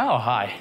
Oh, hi.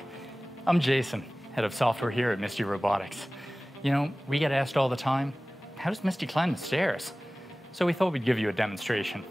I'm Jason, head of software here at Misty Robotics. You know, we get asked all the time, how does Misty climb the stairs? So we thought we'd give you a demonstration.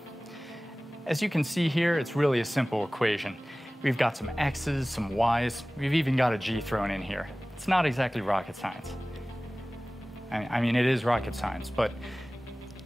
As you can see here, it's really a simple equation. We've got some x's, some y's, we've even got a g thrown in here. It's not exactly rocket science. I mean, it is rocket science, but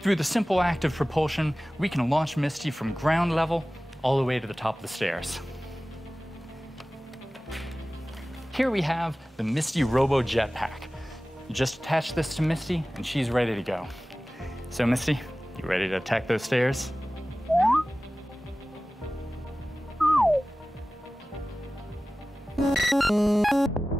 through the simple act of propulsion, we can launch Misty from ground level all the way to the top of the stairs. Here we have the Misty Robo Jetpack. You just attach this to Misty and she's ready to go. So Misty, you ready to attack those stairs?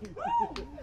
Woo!